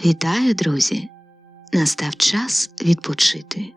Вітаю, друзі! Настав час відпочити.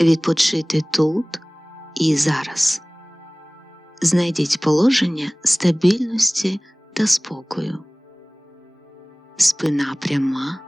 Відпочити тут і зараз. Знайдіть положення стабільності та спокою. Спина пряма,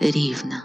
рівна.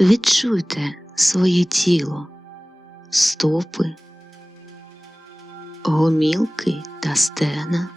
Відчуйте своє тіло, стопи, гомілки та стегна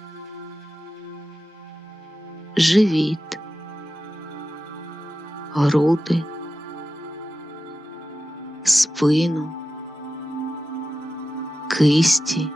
живіт, груди, спину, кисті,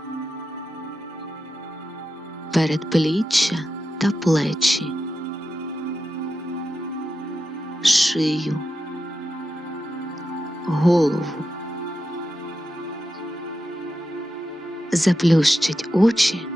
передпліччя та плечі, шию, голову. Заплющіть очі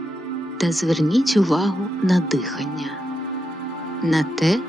та зверніть увагу на дихання на те,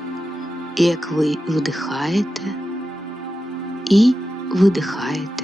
як ви вдихаєте і видихаєте.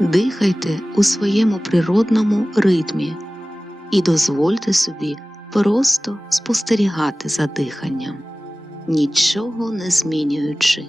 Дихайте у своєму природному ритмі і дозвольте собі просто спостерігати за диханням, нічого не змінюючи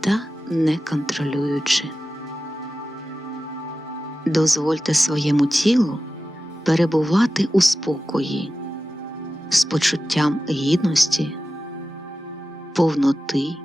та не контролюючи. Дозвольте своєму тілу перебувати у спокої з почуттям гідності, повноти,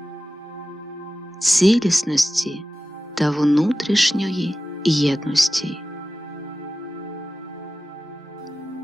цілісності та внутрішньої єдності.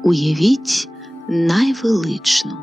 Уявіть найвеличну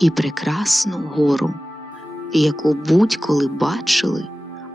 і прекрасну гору, яку будь-коли бачили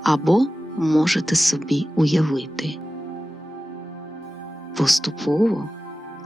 або можете собі уявити. Поступово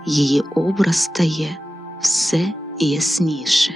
її образ стає все ясніше.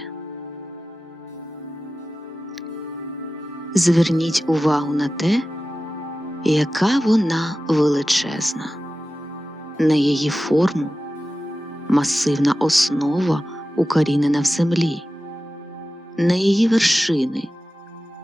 Зверніть увагу на те, яка вона величезна, на її форму, масивна основа укорінена в землі, на її вершини,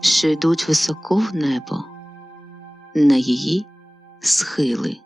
що йдуть високо в небо, на її схили.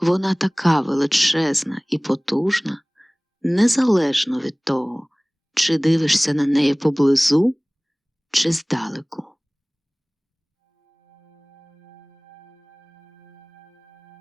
Вона така величезна і потужна, незалежно від того, чи дивишся на неї поблизу, чи здалеку.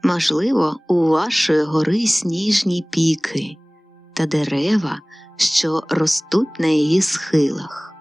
Можливо, у вашої гори сніжні піки та дерева, що ростуть на її схилах,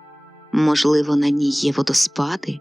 можливо, на ній є водоспади,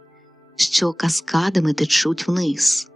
що каскадами течуть вниз,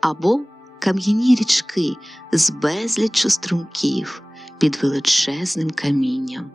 або кам'яні річки з безліччю струмків, під величезним камінням.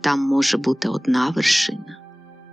Там може бути одна вершина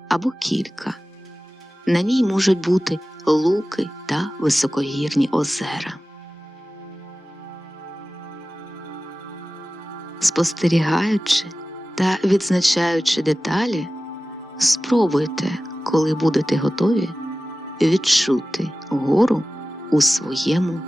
або кілька. На ній можуть бути луки та високогірні озера. Спостерігаючи та відзначаючи деталі, спробуйте, коли будете готові, відчути гору у своєму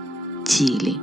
тілі.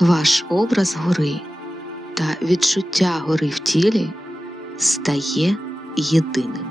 Ваш образ гори та відчуття гори в тілі стає єдиним.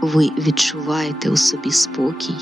Ви відчуваєте у собі спокій,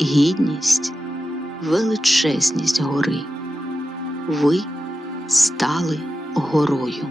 гідність, величезність гори. Ви стали горою.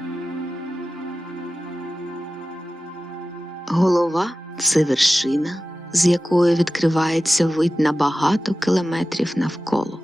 Голова це вершина, з якої відкривається вид на багато кілометрів навколо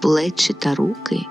плечі та руки,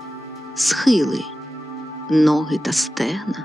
схили, ноги та стегна,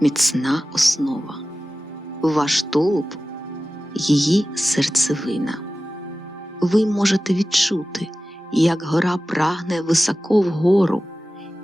міцна основа, ваш тулуб, її серцевина. Ви можете відчути, як гора прагне високо вгору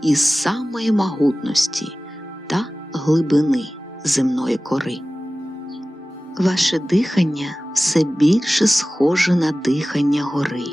із самої могутності та глибини земної кори. Ваше дихання все більше схоже на дихання гори,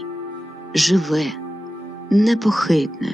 живе непохитне,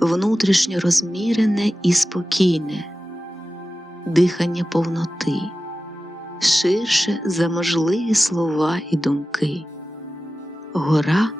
внутрішньо розмірене і спокійне, дихання повноти, ширше за можливі слова і думки. Гора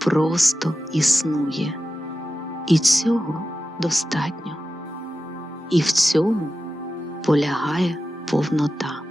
просто існує, і цього достатньо, і в цьому полягає повнота.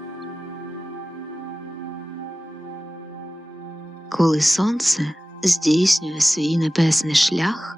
Коли сонце здійснює свій небесний шлях,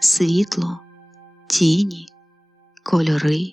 світло, тіні, кольори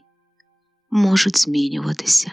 можуть змінюватися.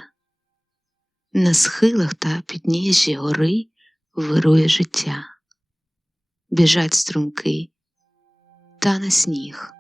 На схилах та підніжжі гори вирує життя, біжать струмки, тане сніг,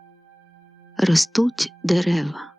ростуть дерева,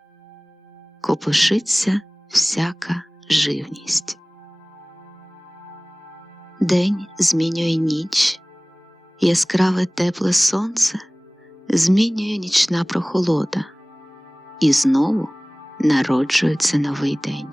копошиться всяка живність. День змінює ніч, яскраве тепле сонце змінює нічна прохолода, і знову народжується новий день.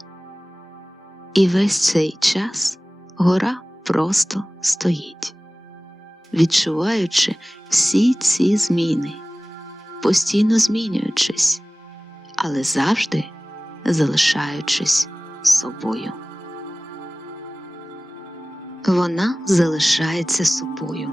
І весь цей час гора просто стоїть, відчуваючи всі ці зміни, постійно змінюючись, але завжди залишаючись собою. Вона залишається собою,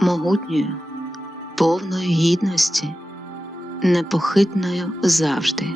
могутньою, повною гідності, непохитною завжди.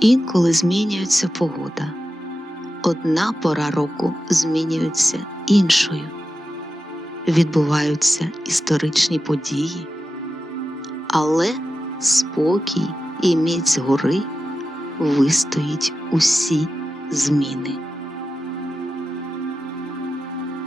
Інколи змінюється погода, одна пора року змінюється іншою, відбуваються історичні події, але спокій і міць гори вистоїть усі зміни.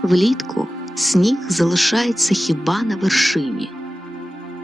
Влітку сніг залишається хіба на вершині,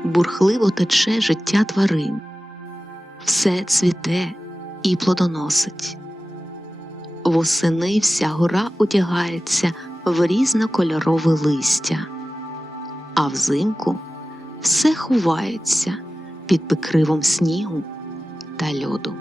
бурхливо тече життя тварин, все цвіте і плодоносить. Восени вся гора одягається в різнокольорове листя, а взимку все ховається під покривом снігу та льоду.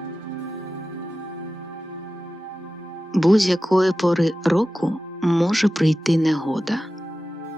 Будь-якої пори року може прийти негода,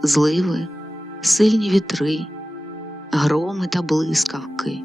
зливи, сильні вітри, громи та блискавки.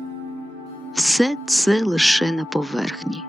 Все це лише на поверхні,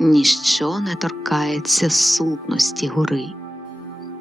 ніщо не торкається сутності гори,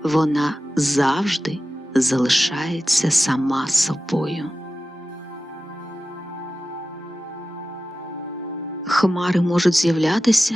вона завжди залишається сама собою. Хмари можуть з'являтися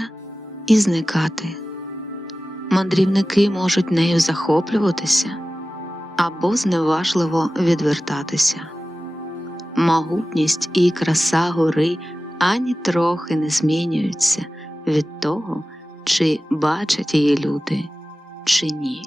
і зникати мандрівники можуть нею захоплюватися або зневажливо відвертатися. Могутність і краса гори ані трохи не змінюються від того, чи бачать її люди, чи ні,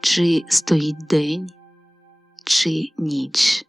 чи стоїть день, чи ніч,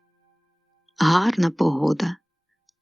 гарна погода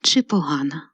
чи погана.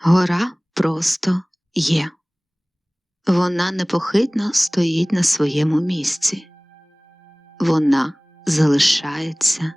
Гора просто є. Вона непохитно стоїть на своєму місці, вона залишається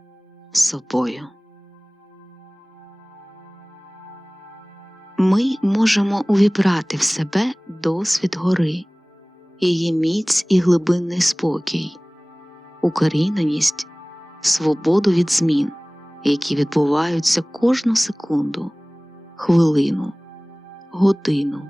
собою. Ми можемо увібрати в себе досвід гори, її міць і глибинний спокій, укоріненість, свободу від змін, які відбуваються кожну секунду, хвилину, годину,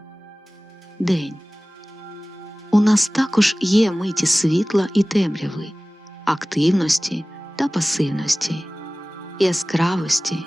день. У нас також є миті світла і темряви, активності та пасивності, яскравості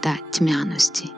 та тьмяності.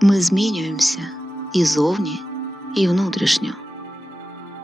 Ми змінюємося і зовні, і внутрішньо.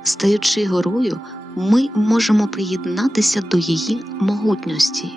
Стаючи горою, ми можемо приєднатися до її могутності,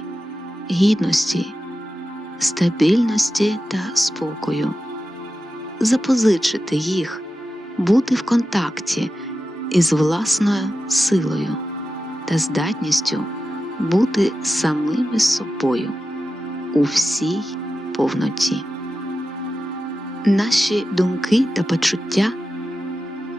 гідності, стабільності та спокою, запозичити їх бути в контакті із власною силою та здатністю бути самими собою у всій повноті. Наші думки та почуття,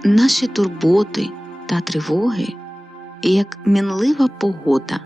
наші турботи та тривоги, як мінлива погода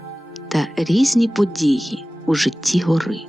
та різні події у житті гори.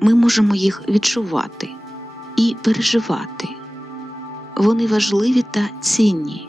Ми можемо їх відчувати і переживати вони важливі та цінні,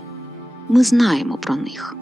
ми знаємо про них,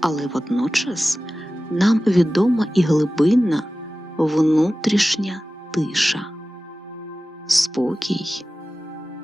але водночас нам відома і глибинна внутрішня тиша, спокій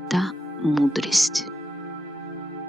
та мудрість.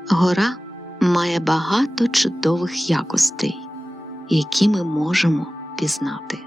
Гора має багато чудових якостей, які ми можемо пізнати.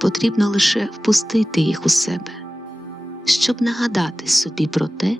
Потрібно лише впустити їх у себе, щоб нагадати собі про те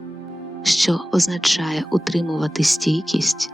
що означає утримувати стійкість,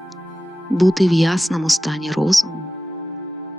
бути в ясному стані розуму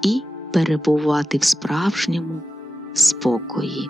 і перебувати в справжньому спокої.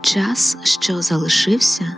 Час, що залишився,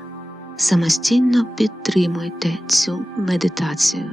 самостійно підтримуйте цю медитацію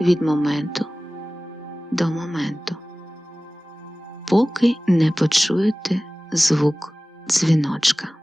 від моменту до моменту, поки не почуєте звук дзвіночка.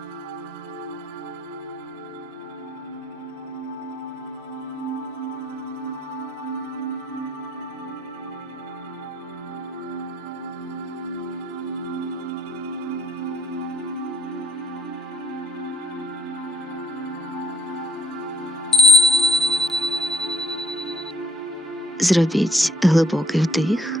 Зробіть глибокий вдих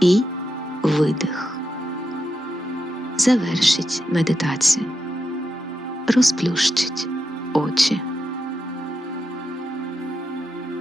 і видих. Завершіть медитацію. Розплющіть очі.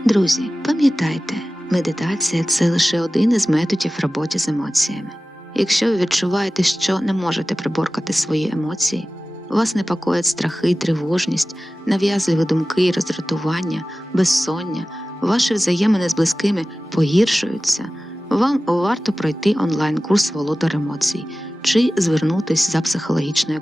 Друзі, пам'ятайте, медитація це лише один із методів роботи з емоціями. Якщо ви відчуваєте, що не можете приборкати свої емоції, вас непокоять страхи, тривожність, нав'язливі думки роздратування, безсоння, ваші взаємини з близькими погіршуються, вам варто пройти онлайн-курс володар емоцій чи звернутися за психологічною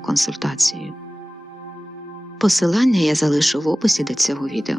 консультацією. Посилання я залишу в описі до цього відео.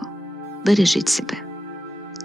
Бережіть себе.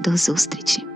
До зустрічі!